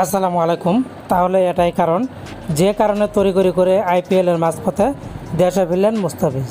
আসসালামু আলাইকুম। তাহলে এটাই কারণ, যে কারণে তড়িঘড়ি করে আইপিএলের মাঝপথে দেশে ফিরলেন মুস্তাফিজ।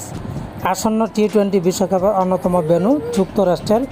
আসন্ন টি টোয়েন্টি বিশ্বকাপের অন্যতম বেনু যুক্তরাষ্ট্রের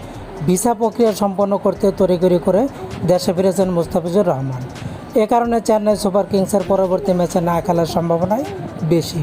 ভিসা প্রক্রিয়া সম্পন্ন করতে তড়িঘড়ি করে দেশে ফিরেছেন মুস্তাফিজুর রহমান। এ কারণে চেন্নাই সুপার কিংসের পরবর্তী ম্যাচে না খেলার সম্ভাবনাই বেশি।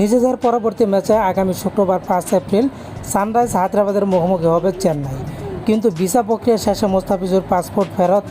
নিজেদের পরবর্তী ম্যাচে আগামী শুক্রবার পাঁচ এপ্রিল সানরাইজ হায়দ্রাবাদের মুখোমুখি হবে চেন্নাই। কিন্তু ভিসা প্রক্রিয়া শেষে মুস্তাফিজুর পাসপোর্ট ফেরত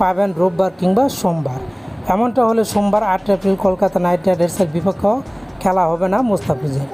পাবেন রোববার কিংবা সোমবার। এমনটা হলে সোমবার আট এপ্রিল কলকাতা নাইট রাইডার্সের বিপক্ষেও খেলা হবে না মুস্তাফিজের।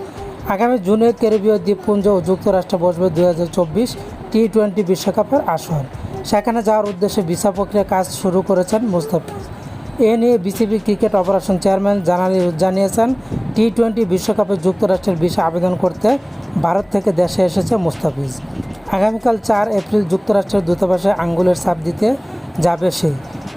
আগামী জুনে ক্যারিবীয় দ্বীপপুঞ্জ ও যুক্তরাষ্ট্রে বসবে দুই হাজার চব্বিশ টি টোয়েন্টি বিশ্বকাপের আসর। সেখানে যাওয়ার উদ্দেশ্যে ভিসা প্রক্রিয়া কাজ শুরু করেছেন মুস্তাফিজ। এ নিয়ে বিসিবি ক্রিকেট অপারেশন চেয়ারম্যান জানালি জানিয়েছেন টি টোয়েন্টি বিশ্বকাপে যুক্তরাষ্ট্রের ভিসা আবেদন করতে ভারত থেকে দেশে এসেছে মুস্তাফিজ। আগামীকাল চার এপ্রিল যুক্তরাষ্ট্রের দূতাবাসে আঙ্গুলের ছাপ দিতে যাবে সে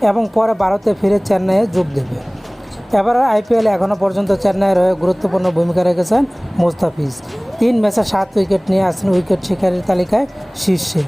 এবং পরে ভারতে ফিরে চেন্নাইয়ে যোগ দেবে। এবার আইপিএল এখনও পর্যন্ত চেন্নাইয়ের হয়ে গুরুত্বপূর্ণ ভূমিকা রেখেছেন মুস্তাফিজ। তিন ম্যাচে সাত উইকেট নিয়ে আছেন উইকেট শিকারীর তালিকায় শীর্ষে।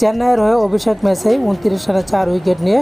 চেন্নাইয়ের হয়ে অভিষেক ম্যাচেই উনত্রিশ রানে চার উইকেট নিয়ে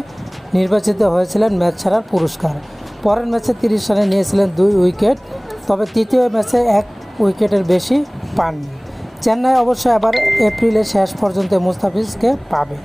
নির্বাচিত হয়েছিলেন ম্যাচ ছাড়ার পুরস্কার। পরের ম্যাচে তিরিশ রানে নিয়েছিলেন দুই উইকেট, তবে তৃতীয় ম্যাচে এক উইকেটের বেশি পাননি। চেন্নাই অবশ্য এবার এপ্রিলের শেষ পর্যন্ত মুস্তাফিজকে পাবে,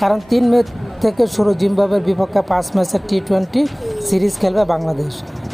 কারণ তিন মে থেকে শুরু জিম্বাবের বিপক্ষে পাঁচ ম্যাচের টি টোয়েন্টি সিরিজ খেলবে বাংলাদেশ।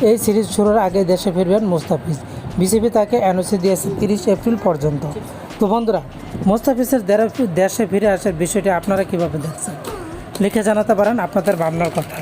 এই সিরিজ শুরুর আগে দেশে ফিরবেন মুস্তাফিজ। বিসিবি তাকে এনওসি দিয়েছে তিরিশ এপ্রিল পর্যন্ত। তো বন্ধুরা, মুস্তাফিজের দেশে ফিরে আসার বিষয়টি আপনারা কীভাবে দেখছেন? লিখে জানাতে পারেন আপনাদের ভাবনার কথা।